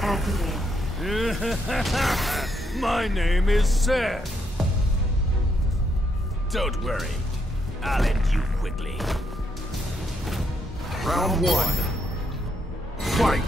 activated. My name is Seth. Don't worry. I'll end you quickly. Round one. Fight!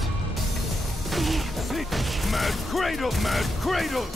Mad Cradle! Mad Cradle!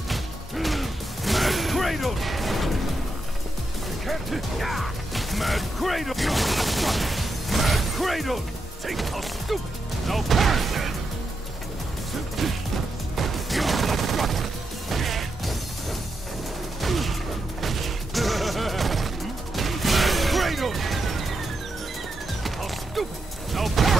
Mad Cradle! Mad Cradle! Mad Cradle! Take how stupid! No pass!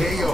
KO.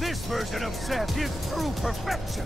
This version of Seth is true perfection!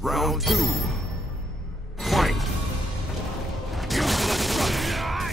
Round two. Fight!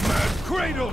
Mad Cradle!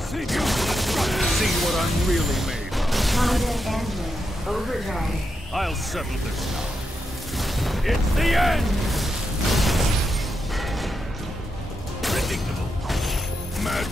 See, see what I'm really made of. Tanden engine overdrive. I'll settle this now. It's the end!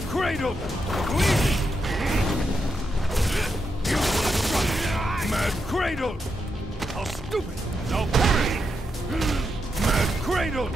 Cradle! Mad Cradle! How stupid! No parry! Mad Cradle!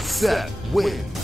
Seth wins.